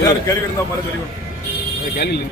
ஏதாவது கேள்வி இருந்தால் மாதிரி தெரியும். கேள்வி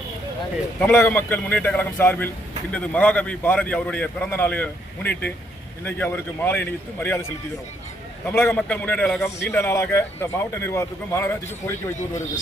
தமிழக மக்கள் முன்னேற்ற கழகம் சார்பில் இன்றது மகாகவி பாரதி அவருடைய பிறந்த நாளை முன்னிட்டு இன்னைக்கு அவருக்கு மாலை அணிவித்து மரியாதை செலுத்துகிறோம். தமிழக மக்கள் முன்னேற்ற கழகம் நீண்ட நாளாக இந்த மாவட்ட நிர்வாகத்துக்கும் மாநகராட்சிக்கும் கோரிக்கை வைத்து வருகிறது.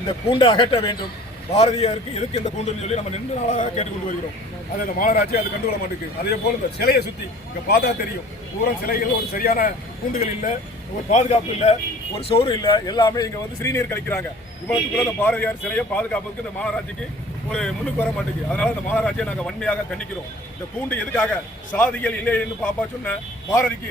இந்த கூண்டை அகற்ற வேண்டும். பாரதியாருக்கு எதுக்கு இந்த கூண்டுன்னு சொல்லி நம்ம நின்று நாளாக கேட்டுக்கொண்டு வருகிறோம். அது இந்த மாநகராட்சி அது கண்டுகொள்ள மாட்டேங்குது. அதே போல் இந்த சிலையை சுற்றி இங்கே பார்த்தா தெரியும். பூரம் சிலைகள் ஒரு சரியான கூண்டுகள் இல்லை ஒரு பாதுகாப்பு இல்லை ஒரு சோறு இல்லை. எல்லாமே இங்கே வந்து சிறுநீர் கழிக்கிறாங்க. இவ்வளவுக்குள்ள இந்த பாரதியார் சிலையை பாதுகாப்பதுக்கு இந்த மாநகராட்சிக்கு ஒரு முன்னுக்கு வர மாட்டேங்குது. அதனால இந்த மாநகராட்சியை நாங்கள் வன்மையாக கண்டிக்கிறோம். இந்த பூண்டு எதுக்காக சாதிகள் இல்லை என்று பாப்பா சொன்ன பாரதிக்கு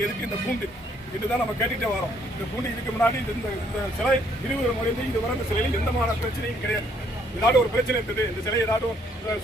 எதுக்கு இந்த பூண்டு? இதுதான் நம்ம கேட்டுட்டே வரோம். இந்த பூண்டு இதுக்கு முன்னாடி இந்த இந்த- இந்த சிலை இருவர் முறைந்து இதுவரை இந்த சிலையில் எந்த மாதிரி பிரச்சனையும் கிடையாது. ஏதாவது ஒரு பிரச்சனை இருக்குது இந்த சிலை ஏதாவது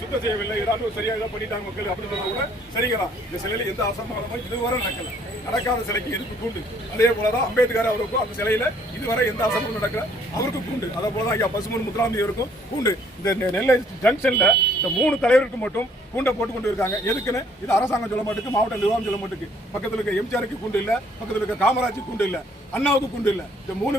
சுத்தம் செய்யவில்லை ஏதாவது ஒரு சரியாக ஏதாவது பண்ணிட்டாங்க மக்கள் அப்படின்னு சொன்னா கூட சரிங்களா? இந்த சிலையில எந்த அசம்பாதமும் இதுவரை நடக்கல. நடக்காத சிலைக்கு எதிர்ப்பு கூண்டு? அதே போலதான் அம்பேத்கர் அவருக்கும் அந்த சிலையில இதுவரை எந்த அசம்பவம் நடக்கல. அவருக்கு கூண்டு. அதே போலதான் ஐயா பசுமன் முத்துராமதி அவருக்கும் கூண்டு. இந்த நெல்லை ஜங்ஷன்ல இந்த மூணு தலைவருக்கு மட்டும் கூண்டை போட்டு கொண்டு இருக்காங்க எதுக்குன்னு? இது அரசாங்கம் சொல்ல மாட்டுக்கு மாவட்ட நிர்வாகம் சொல்ல மாட்டுக்கு. பக்கத்தில் இருக்க எம்ஜிஆருக்கு கூண்டு இல்லை பக்கத்தில் இருக்க காமராஜுக்கு கூண்டு இல்லை அண்ணாவுக்கு குண்டு இல்லை. இந்த மூணு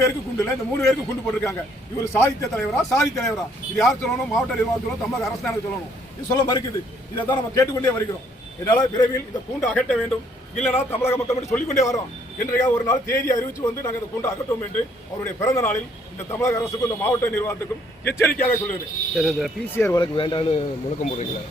பேருக்கு குண்டு இல்லை இந்த மூணு பேருக்கு குண்டு போட்டிருக்காங்க. இவர் சாதித்த தலைவரா? சாதி தலைவரா? இது யார் சொல்லணும்? மாவட்ட நிர்வாகம் சொல்லணும் தமிழக அரசாங்கம் சொல்லணும். இது சொல்ல மறுக்குது. இதை தான் நம்ம கேட்டுக்கொண்டே வருகிறோம். என்னால் விரைவில் இந்த கூண்டு அகட்ட வேண்டும். இல்லைனா தமிழக மக்கள் மட்டும் சொல்லிக்கொண்டே வரோம். இன்றைய ஒரு நாள் தேதி அறிவிச்சு வந்து நாங்கள் இந்த கூண்டு அகற்றோம் என்று அவருடைய பிறந்த நாளில் இந்த தமிழக அரசுக்கும் இந்த மாவட்ட நிர்வாகத்துக்கும் எச்சரிக்கையாக சொல்லுகிறேன் சார் இந்த பிசிஆர் வழக்கு வேண்டாம்னு முழக்கம் போடுறீங்களா?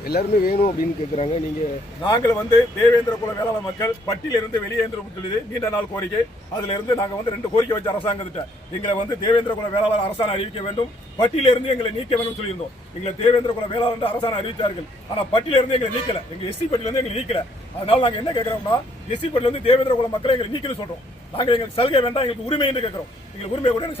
எல்லாருமே வேணும் அப்படின்னு கேட்குறாங்க நீங்கள் நாங்கள் வந்து தேவேந்திர குல மக்கள் பட்டியலிருந்து வெளியேந்திரம் சொல்லுது. நீண்ட நாள் கோரிக்கை. அதுல இருந்து நாங்க வந்து ரெண்டு கோரிக்கை வச்ச அரசாங்கத்திட்ட. எங்களை வந்து தேவேந்திர குல வேளாளர் அரசாணை அறிவிக்க வேண்டும். பட்டியலிருந்து எங்களை நீக்க வேண்டும் சொல்லியிருந்தோம். எங்களை தேவேந்திர குல வேளாளர் அரசாணை அறிவித்தார்கள். ஆனா பட்டியலிருந்து எங்களை நீக்கல. எங்க எஸ்சி பட்டியலிருந்து எங்களை நீக்கல. அதனால நாங்க என்ன கேட்கிறோம்னா எஸ்சி பட்டியலிருந்து தேவேந்திர குல மக்களை எங்களை நீக்கணும்னு சொல்றோம். நாங்க எங்களுக்கு சலுகை வேண்டாம் எங்களுக்கு உரிமை என்று கேட்கிறோம் நீங்கள் உரிமை கூட எனக்கு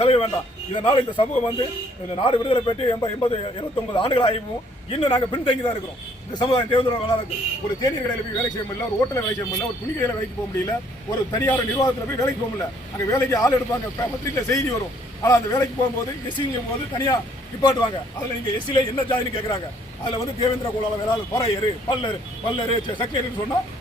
சலுகை வேண்டாம். இதனால் இந்த சமூகம் வந்து இந்த நாடு விடுதலை பெற்று எண்பது எண்பது இருபத்தொம்பது ஆண்டுகள் ஆகியும் இன்னும் நாங்கள் பின்தங்கி தான் இருக்கிறோம். இந்த சமுதாயம் தேர்தல் வேளாளருக்கு ஒரு தேநீர் கடையில் போய் வேலை செய்ய முடியல ஒரு ஹோட்டலில் வேலை செய்ய முடியல ஒரு துணி கடையில் வேலைக்கு போக முடியல ஒரு தனியார் நிர்வாகத்தில் போய் வேலைக்கு போக முடியல. அங்கே வேலைக்கு ஆள் எடுப்பாங்க. பத்திரிகையில் செய்தி வரும். ஆனால் அந்த வேலைக்கு போகும்போது எஸ்சிங்கும் போது தனியாக நிப்பாட்டுவாங்க. அதில் நீங்கள் எஸ்சியில் என்ன ஜாதின்னு கேட்குறாங்க அதில் வந்து தேவேந்திர குலால வேளாளர் பறையரு பல்லர் பல்லரு சக்கரைன்னு சொன்னால்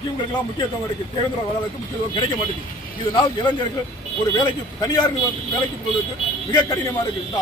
இவங்களுக்கெல்லாம் முக்கியத்துவம் இருக்குது தேவேந்திர வேளாளருக்கு முக்கியத்துவம் கிடைக்க மாட்டேங்குது. இதனால் இளைஞர்கள் ஒரு வேலைக்கு தனியார் நிறுவனத்துக்கு வேலைக்கு போவதற்கு மிக கடினமாக இருக்கு இந்த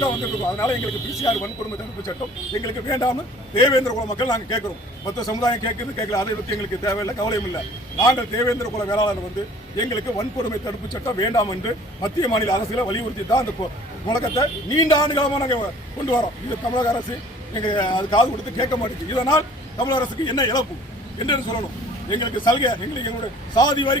தான் வந்துருக்கோம். அதனால எங்களுக்கு பிசிஆர் வன்கொடுமை தடுப்பு சட்டம் எங்களுக்கு வேண்டாமல் தேவேந்திர குல மக்கள் நாங்கள் கேட்குறோம். மொத்த சமுதாயம் கேட்குறது கேட்கல. அதை பற்றி எங்களுக்கு தேவையில்லை கவலையும் இல்லை. நாங்கள் தேவேந்திர குல வேளாளர் வந்து எங்களுக்கு வன்கொடுமை தடுப்பு சட்டம் வேண்டாம் என்று மத்திய மாநில அரசுகளை வலியுறுத்தி தான் அந்த முழக்கத்தை நீண்ட ஆண்டு காலமாக நாங்கள் கொண்டு வரோம். இது தமிழக அரசு எங்கள் அது காது கொடுத்து கேட்க மாட்டேங்குது. இதனால் தமிழக அரசுக்கு என்ன இழப்பு? என்று சொல்லணும். எங்களுக்கு சலுகை எங்களுக்கு எங்களுடைய சாதி வாரி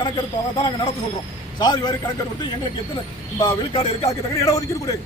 கணக்கெடுப்பு தான் நாங்கள் நடத்த சொல்கிறோம் சாதி வாரி கணக்கெடுப்பு எங்களுக்கு எத்தனை விழுக்காடு இருக்கு அதுக்கு தகுந்த இடஒதுக்கீடு கொடு.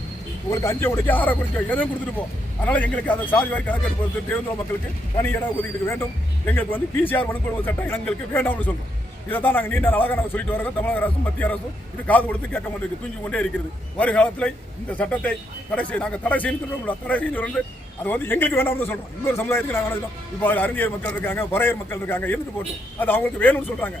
உங்களுக்கு அஞ்சு கொடுக்க ஆறா கொடுக்க எதுவும் கொடுத்துருப்போம் அதனால் அதனால எங்களுக்கு அந்த சாதி வாரி கணக்கெடுப்பு வந்து மக்களுக்கு தனி இட ஒதுக்கிட்டு வேண்டும். எங்களுக்கு வந்து பிசிஆர் வன்கொடுமை சட்டம் எங்களுக்கு வேண்டாம்னு சொல்கிறோம் இதை தான் நாங்கள் நீண்ட நாளாக நாங்கள் சொல்லிட்டு வரோம். தமிழக அரசும் மத்திய அரசும் இது காது கொடுத்து கேட்க மாட்டேங்குது தூங்கி கொண்டே இருக்கிறது. வருகாலத்தில் இந்த சட்டத்தை தடை செய்ய நாங்கள் தடை செய்யணும் சொல்றோம் தடை செய்யணும் வந்து அது வந்து எங்களுக்கு வேண்டாம்னு சொல்கிறோம் இன்னொரு சமுதாயத்துக்கு நாங்கள் சொல்றோம்? இப்போ அறிஞர் மக்கள் இருக்காங்க வரையர் மக்கள் இருக்காங்க இருந்து போட்டோம். அது அவங்களுக்கு வேணும்னு சொல்கிறாங்க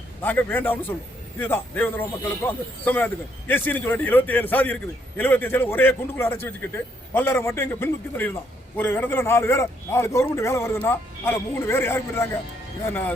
நாங்கள் வேண்டாம்னு சொல்லுவோம் இதுதான் தேவேந்திர மக்களுக்கும் அந்த சமுதாயத்துக்கும் எஸ்சின்னு சொல்லிட்டு எழுபத்தி ஏழு சாதி இருக்குது. எழுபத்தி ஏழு ஒரே குண்டுக்குள்ள அடைச்சி வச்சுக்கிட்டு பல்லரை மட்டும் இங்கே பின்புக்கு தள்ளியிருந்தான் ஒரு இடத்துல நாலு பேர் நாலு கவர்மெண்ட் வேலை வருதுன்னா அதில் மூணு பேர் யாருக்கு போயிடுறாங்க?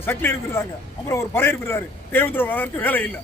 சக்லியர் போயிடுறாங்க அப்புறம் ஒரு பறையர் போயிடுறாரு தேவேந்திர வேலைக்கு வேலை இல்லை.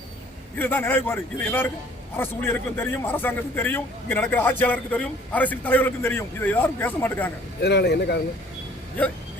இதுதான் நிலைப்பாடு இது எல்லாருக்கும் அரசு ஊழியருக்கும் தெரியும் அரசாங்கத்துக்கும் தெரியும் இங்க நடக்கிற ஆட்சியாளருக்கு தெரியும் அரசியல் தலைவர்களுக்கும் தெரியும். இதை யாரும் பேச மாட்டேங்காங்க இதனால் என்ன காரணம்?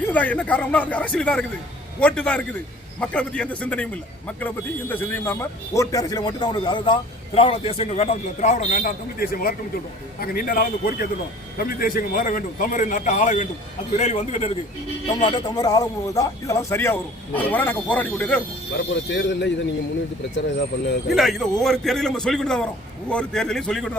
இதுதான் என்ன காரணம்னா அது அரசியல் தான் இருக்குது. ஓட்டு தான் இருக்குது. மக்களை பத்தி எந்த சிந்தனையும் இல்லை. மக்களை பத்தி எந்த சிந்தனையும் இல்லாம ஓட்டு அரசியல் மட்டும் தான் உனக்கு. அதுதான் திராவிட தேசியங்கள் வேண்டாம் சொல்ல. திராவிடம் வேண்டாம் தமிழ் தேசியம் வளர்க்கணும் சொல்றோம். நாங்க நீண்ட நாள் அந்த கோரிக்கை எடுத்துட்டோம் தமிழ் தேசியங்கள் வளர வேண்டும். தமிழர் நாட்டை ஆள வேண்டும். அது விரைவில் வந்துகிட்டு இருக்கு. தமிழ்நாட்டை தமிழர் ஆளும் போது தான் இதெல்லாம் சரியா வரும். அது வரை நாங்க போராடி கொண்டே தான் இருக்கும். வரப்போகிற தேர்தலில் இதை நீங்கள் முன்னிட்டு பிரச்சாரம் ஏதாவது பண்ண இல்ல இது ஒவ்வொரு தேர்தலும் நம்ம சொல்லிக்கொண்டு தான் வரோம். ஒவ்வொரு தேர்தலையும் சொல்லிக்கொண்டு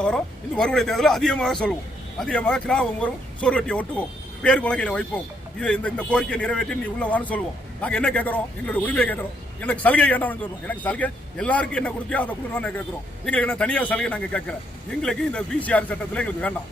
தான் வரோம். இந்த வருடைய தேர்தலில் அதிகமாக சொல்லுவோம் அதிகமாக கிராமம் வரும் சோறுவட்டியை ஒட்டுவோம் பேர் பலகையில வைப்போம். இது இந்த இந்த கோரிக்கையை நிறைவேற்றி நீ உள்ள வான்னு சொல்லுவோம் நாங்கள் என்ன கேட்குறோம் எங்களோட உரிமையை கேட்குறோம் எனக்கு சலுகை வேண்டாம்னு சொல்கிறோம் எனக்கு சலுகை எல்லாருக்கும் என்ன கொடுத்தியோ அதை கொடுக்கணும்னு கேட்குறோம் எங்களுக்கு என்ன தனியாக சலுகை நாங்கள் கேட்கல எங்களுக்கு இந்த பிசிஆர் சட்டத்தில் எங்களுக்கு வேண்டாம்.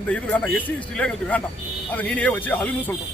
இந்த இது வேண்டாம். எஸ்சி எஸ்டியில் எங்களுக்கு வேண்டாம். அதை நீனே வச்சு அழுன்னு சொல்கிறோம்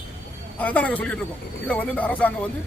அதை தான் நாங்கள் சொல்லிட்டு இருக்கோம். இதை வந்து இந்த அரசாங்கம் வந்து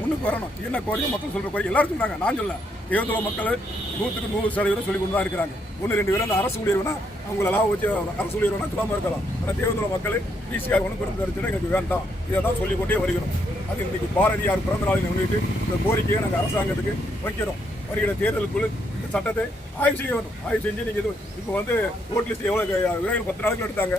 முன்னுக்கு வரணும். என்ன கோரியும் மக்கள் சொல்கிற கோரிக்கை. எல்லாரும் சொன்னாங்க நான் சொல்லேன் தேர்தல மக்கள் நூற்றுக்கு நூறு சதவீதம் சொல்லி கொண்டு தான் இருக்கிறாங்க. ஒன்று ரெண்டு பேரும் அந்த அரசு ஊழியர் வேணால் அவங்களெல்லாம் வச்சு அரசு ஊழியர் வேணால் சொல்லாமல் இருக்கலாம். ஆனால் தேர்தல மக்கள் ஈஸியாக ஒன்று பிறந்த பிரச்சனை எங்களுக்கு வேண்டாம். இதை தான் சொல்லிக்கொண்டே வருகிறோம். அது இன்றைக்கு பாரதியார் பிறந்த நாளில் முன்னிட்டு இந்த கோரிக்கையை நாங்கள் அரசாங்கத்துக்கு வைக்கிறோம். வருகிற தேர்தலுக்குள் இந்த சட்டத்தை ஆய்வு செய்ய வேண்டும். ஆய்வு செஞ்சு நீங்கள் இது இப்போ வந்து ஓட் லிஸ்ட் எவ்வளோ விலைகள் பத்து நாளுக்கு எடுத்தாங்க.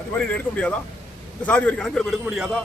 அது மாதிரி இதை எடுக்க முடியாதா? இந்த சாதி வரி கணக்கெடுப்பு எடுக்க முடியாதா?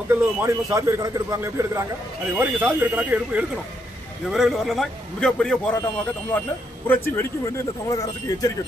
மக்கள் மாநிலம் சாதி வரி கணக்கு எடுப்பாங்க எப்படி எடுக்கிறாங்க? அது வரைக்கும் சாதி வரி கணக்கு எடுப்பு எடுக்கணும். இது விரைவில் வரலன்னா மிகப்பெரிய போராட்டமாக தமிழ்நாட்டில் புரட்சி வெடிக்கும் என்று இந்த தமிழக அரசுக்கு எச்சரிக்கை